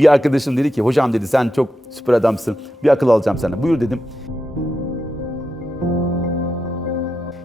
Bir arkadaşım dedi ki hocam dedi sen çok süper adamsın. Bir akıl alacağım senden. Buyur dedim.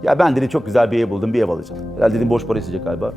Ya ben dedi çok güzel bir ev buldum bir ev alacağım. Herhalde dedim borç para isteyecek galiba.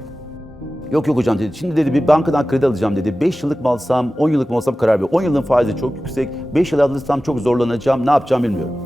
Yok yok hocam dedi. Şimdi dedi bir bankadan kredi alacağım dedi. 5 yıllık mı alsam, 10 yıllık mı alsam karar ver. 10 yılın faizi çok yüksek. 5 yıl alırsam çok zorlanacağım. Ne yapacağım bilmiyorum.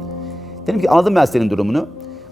Dedim ki anladım ben senin durumunu.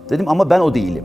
Dedim ama ben o değilim.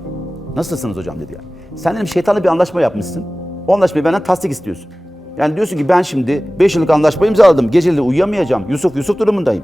Nasılsınız hocam dedi ya. Sen dedim şeytanla bir anlaşma yapmışsın. O anlaşmayı benden tasdik istiyorsun. Yani diyorsun ki ben şimdi 5 yıllık anlaşma imzaladım. Geceleri uyuyamayacağım. Yusuf Yusuf durumundayım.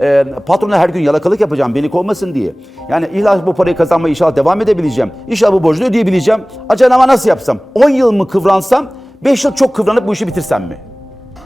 Ee, patrona her gün yalakalık yapacağım beni kovmasın diye. Yani illa bu parayı kazanmaya inşallah devam edebileceğim. İnşallah bu borcunu ödeyebileceğim. Acaba ama nasıl yapsam? 10 yıl mı kıvransam? 5 yıl çok kıvranıp bu işi bitirsem mi?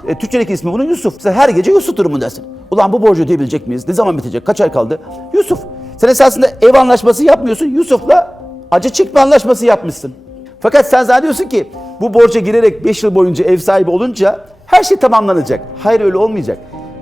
E, Türkçedeki ismi bunun Yusuf. Sen her gece Yusuf durumundasın. Ulan bu borcu ödeyebilecek miyiz? Ne zaman bitecek? Kaç ay kaldı? Yusuf. Sen esasında ev anlaşması yapmıyorsun. Yusuf'la acı çekme anlaşması yapmışsın. Fakat sen zannediyorsun ki bu borca girerek 5 yıl boyunca ev sahibi olunca her şey tamamlanacak. Hayır öyle olmayacak.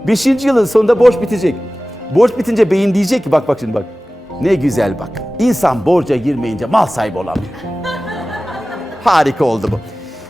5. yılın sonunda borç bitecek. Borç bitince beyin diyecek ki bak bak şimdi bak. Ne güzel bak. İnsan borca girmeyince mal sahibi olamıyor. Harika oldu bu.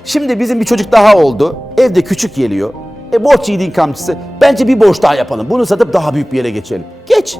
Şimdi bizim bir çocuk daha oldu. Evde küçük geliyor. E borç yiğidin kamçısı. Bence bir borç daha yapalım. Bunu satıp daha büyük bir yere geçelim. Geç.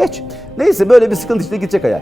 Geç. Neyse böyle bir sıkıntı içinde gidecek hayal.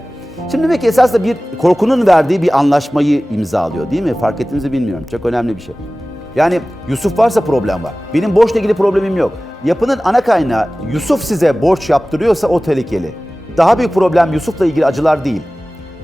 Şimdi demek ki esasında bir korkunun verdiği bir anlaşmayı imzalıyor değil mi? Fark ettiğinizi bilmiyorum. Çok önemli bir şey. Yani Yusuf varsa problem var. Benim borçla ilgili problemim yok. Yapının ana kaynağı Yusuf size borç yaptırıyorsa o tehlikeli. Daha büyük problem Yusuf'la ilgili acılar değil.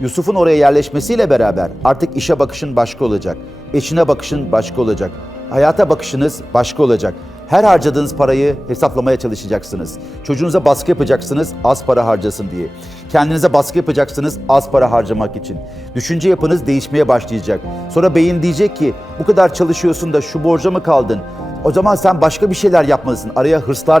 Yusuf'un oraya yerleşmesiyle beraber artık işe bakışın başka olacak. Eşine bakışın başka olacak. Hayata bakışınız başka olacak. Her harcadığınız parayı hesaplamaya çalışacaksınız. Çocuğunuza baskı yapacaksınız az para harcasın diye. Kendinize baskı yapacaksınız az para harcamak için. Düşünce yapınız değişmeye başlayacak. Sonra beyin diyecek ki bu kadar çalışıyorsun da şu borca mı kaldın? O zaman sen başka bir şeyler yapmalısın. Araya hırslar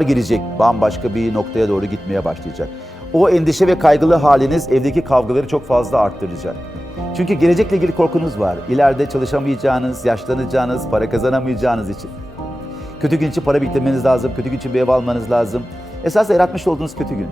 girecek. Bambaşka bir noktaya doğru gitmeye başlayacak. O endişe ve kaygılı haliniz evdeki kavgaları çok fazla arttıracak. Çünkü gelecekle ilgili korkunuz var. İleride çalışamayacağınız, yaşlanacağınız, para kazanamayacağınız için. Kötü gün için para biriktirmeniz lazım, kötü gün için bir ev almanız lazım. Esas yaratmış olduğunuz kötü gün.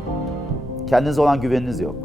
Kendinize olan güveniniz yok.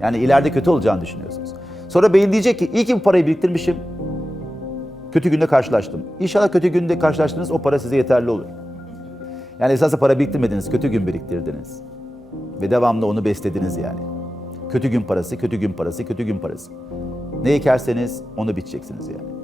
Yani ileride kötü olacağını düşünüyorsunuz. Sonra beyin diyecek ki iyi ki bu parayı biriktirmişim. Kötü günde karşılaştım. İnşallah kötü günde karşılaştınız o para size yeterli olur. Yani esasında para biriktirmediniz, kötü gün biriktirdiniz. Ve devamlı onu beslediniz yani. Kötü gün parası, kötü gün parası, kötü gün parası. Ne ekerseniz onu biteceksiniz yani.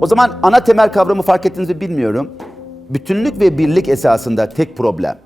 O zaman ana temel kavramı fark ettiğinizi bilmiyorum. Bütünlük ve birlik esasında tek problem.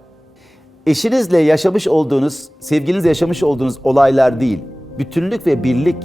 Eşinizle yaşamış olduğunuz, sevgilinizle yaşamış olduğunuz olaylar değil. Bütünlük ve birlik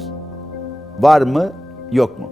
var mı, yok mu?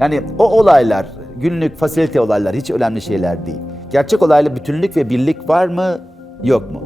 Yani o olaylar, günlük fasilite olaylar hiç önemli şeyler değil. Gerçek olayla bütünlük ve birlik var mı, yok mu?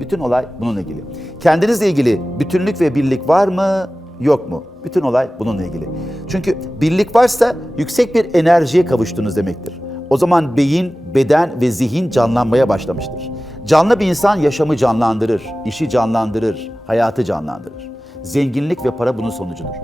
Bütün olay bununla ilgili. Kendinizle ilgili bütünlük ve birlik var mı, yok mu? Bütün olay bununla ilgili. Çünkü birlik varsa yüksek bir enerjiye kavuştunuz demektir. O zaman beyin, beden ve zihin canlanmaya başlamıştır. Canlı bir insan yaşamı canlandırır, işi canlandırır, hayatı canlandırır. Zenginlik ve para bunun sonucudur.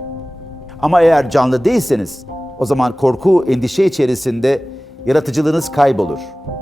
Ama eğer canlı değilseniz o zaman korku, endişe içerisinde yaratıcılığınız kaybolur.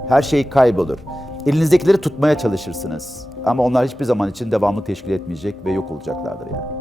Her şey kaybolur. Elinizdekileri tutmaya çalışırsınız. Ama onlar hiçbir zaman için devamlı teşkil etmeyecek ve yok olacaklardır yani.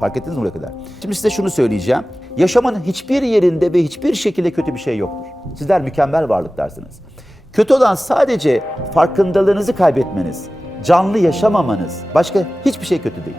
Fark ettiniz mi buraya kadar? Şimdi size şunu söyleyeceğim. Yaşamın hiçbir yerinde ve hiçbir şekilde kötü bir şey yoktur. Sizler mükemmel varlıklarsınız. Kötü olan sadece farkındalığınızı kaybetmeniz, canlı yaşamamanız. Başka hiçbir şey kötü değil.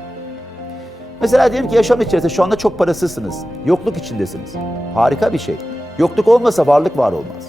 Mesela diyelim ki yaşam içerisinde şu anda çok parasızsınız. Yokluk içindesiniz. Harika bir şey. Yokluk olmasa varlık var olmaz.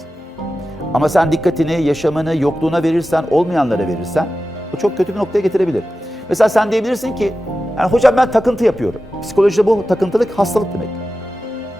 Ama sen dikkatini, yaşamını yokluğuna verirsen, olmayanlara verirsen bu çok kötü bir noktaya getirebilir. Mesela sen diyebilirsin ki, yani hocam ben takıntı yapıyorum. Psikolojide bu takıntılık hastalık demek.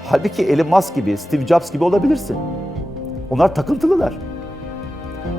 Halbuki Elon Musk gibi, Steve Jobs gibi olabilirsin. Onlar takıntılılar.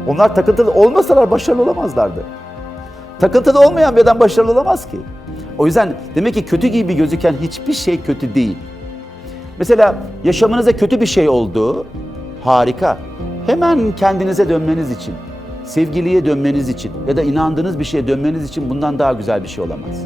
Onlar takıntılı olmasalar başarılı olamazlardı. Takıntılı olmayan bir adam başarılı olamaz ki. O yüzden demek ki kötü gibi gözüken hiçbir şey kötü değil. Mesela yaşamınıza kötü bir şey oldu, harika. Hemen kendinize dönmeniz için, sevgiliye dönmeniz için ya da inandığınız bir şeye dönmeniz için bundan daha güzel bir şey olamaz.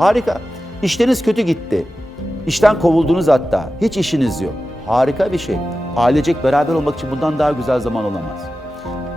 Harika. İşleriniz kötü gitti. İşten kovuldunuz hatta. Hiç işiniz yok. Harika bir şey. Ailecek beraber olmak için bundan daha güzel zaman olamaz.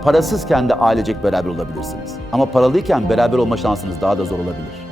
Parasızken de ailecek beraber olabilirsiniz. Ama paralıyken beraber olma şansınız daha da zor olabilir.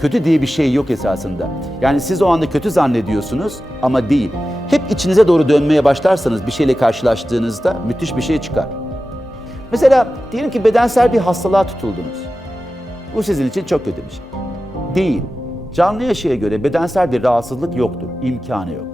Kötü diye bir şey yok esasında. Yani siz o anda kötü zannediyorsunuz ama değil. Hep içinize doğru dönmeye başlarsanız bir şeyle karşılaştığınızda müthiş bir şey çıkar. Mesela diyelim ki bedensel bir hastalığa tutuldunuz. Bu sizin için çok kötü bir şey. Değil. Canlı yaşaya göre bedensel bir rahatsızlık yoktur. imkanı yok.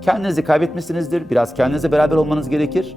Kendinizi kaybetmişsinizdir. Biraz kendinizle beraber olmanız gerekir.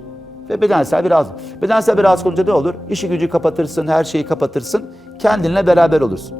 Ve bedensel bir rahatsızlık. Bedensel bir rahatsızlık olunca ne olur? İşi gücü kapatırsın, her şeyi kapatırsın. Kendinle beraber olursun.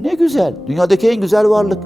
Ne güzel. Dünyadaki en güzel varlık.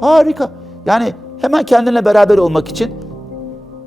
Harika. Yani hemen kendinle beraber olmak için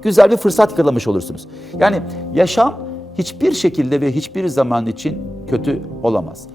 güzel bir fırsat yakalamış olursunuz. Yani yaşam hiçbir şekilde ve hiçbir zaman için kötü olamaz.